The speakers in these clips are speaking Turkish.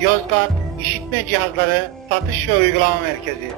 Yozgat İşitme Cihazları Satış ve Uygulama Merkezi.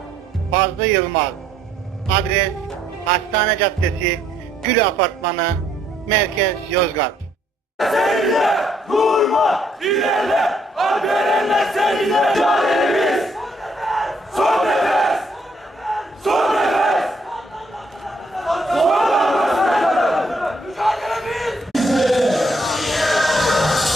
Fazlı Yılmaz. Adres Hastane Caddesi, Gül Apartmanı, Merkez Yozgat. Durma, ilerle, alberenle seninle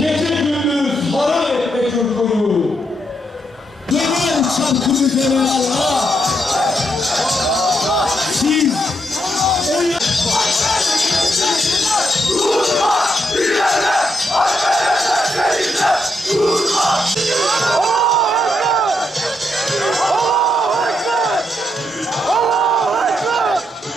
Gece gündüz haram etme Türk'ünü. Gönül çarkımı dene Allah. Siz o ya-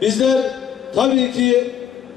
Bizler tabii ki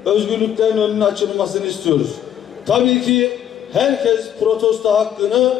özgürlüklerin önünün açılmasını istiyoruz. Tabii ki herkes protesto hakkını,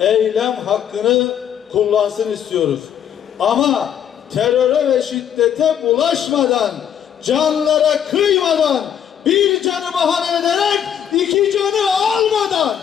eylem hakkını kullansın istiyoruz. Ama teröre ve şiddete bulaşmadan, canlara kıymadan, bir canı bahane ederek iki canı almadan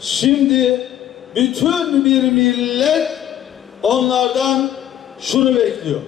Şimdi bütün bir millet onlardan şunu bekliyor.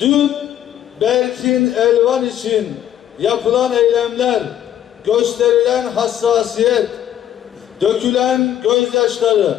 Dün Berkin Elvan için yapılan eylemler, gösterilen hassasiyet, dökülen gözyaşları,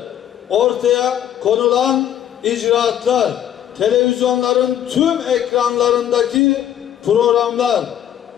ortaya konulan icraatlar, televizyonların tüm ekranlarındaki programlar,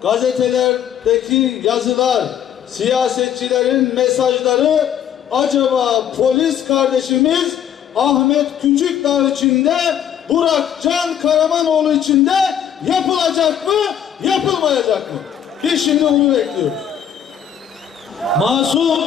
gazetelerdeki yazılar, siyasetçilerin mesajları acaba polis kardeşimiz Ahmet Küçükdağ içinde Burak Can Karamanoğlu içinde yapılacak mı, yapılmayacak mı? Biz şimdi bunu bekliyoruz. Masum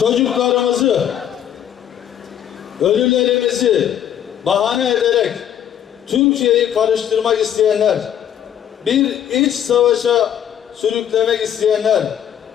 çocuklarımızı, ölülerimizi bahane ederek Türkiye'yi karıştırmak isteyenler, bir iç savaşa sürüklemek isteyenler,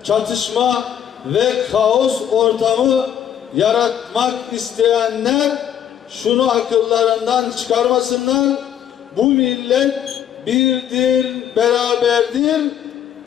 çatışma ve kaos ortamı yaratmak isteyenler şunu akıllarından çıkarmasınlar. Bu millet birdir, beraberdir.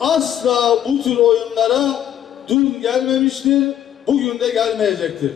Asla bu tür oyunlara dün gelmemiştir, bugün de gelmeyecektir.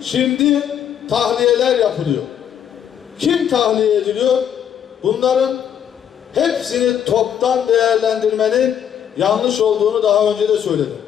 Şimdi tahliyeler yapılıyor. Kim tahliye ediliyor? Bunların hepsini toptan değerlendirmenin yanlış olduğunu daha önce de söyledim.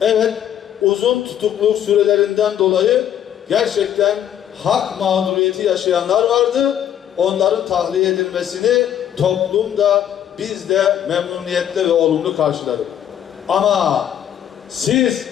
Evet, uzun tutukluluk sürelerinden dolayı gerçekten hak mağduriyeti yaşayanlar vardı. Onların tahliye edilmesini toplumda biz de memnuniyetle ve olumlu karşıladık. Ama siz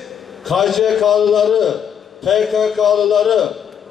KCK'lıları, PKK'lıları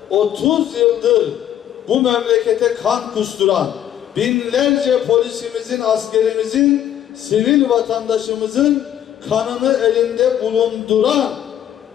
30 yıldır bu memlekete kan kusturan binlerce polisimizin, askerimizin, sivil vatandaşımızın kanını elinde bulunduran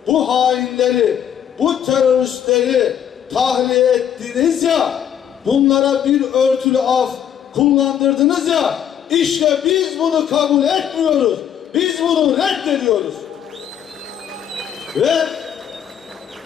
bu hainleri, bu teröristleri tahliye ettiniz ya, bunlara bir örtülü af kullandırdınız ya, işte biz bunu kabul etmiyoruz. Biz bunu reddediyoruz. Ve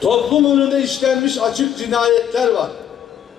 toplum önünde işlenmiş açık cinayetler var.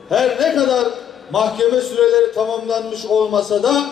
Her ne kadar mahkeme süreleri tamamlanmış olmasa da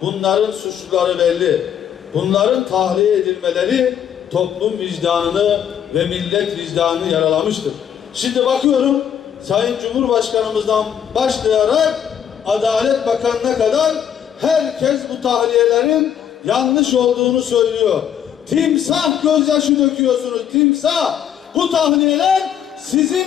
bunların suçluları belli. Bunların tahliye edilmeleri toplum vicdanını ve millet vicdanını yaralamıştır. Şimdi bakıyorum Sayın Cumhurbaşkanımızdan başlayarak Adalet Bakanı'na kadar herkes bu tahliyelerin yanlış olduğunu söylüyor. Timsah gözyaşı döküyorsunuz, timsah. Bu tahliyeler sizin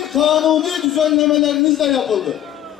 kanuni düzenlemelerinizle yapıldı.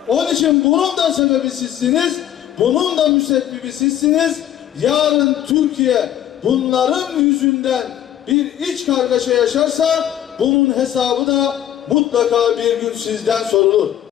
Onun için bunun da sebebi sizsiniz, bunun da müsebbibi sizsiniz. Yarın Türkiye bunların yüzünden bir iç kargaşa yaşarsa bunun hesabı da mutlaka bir gün sizden sorulur.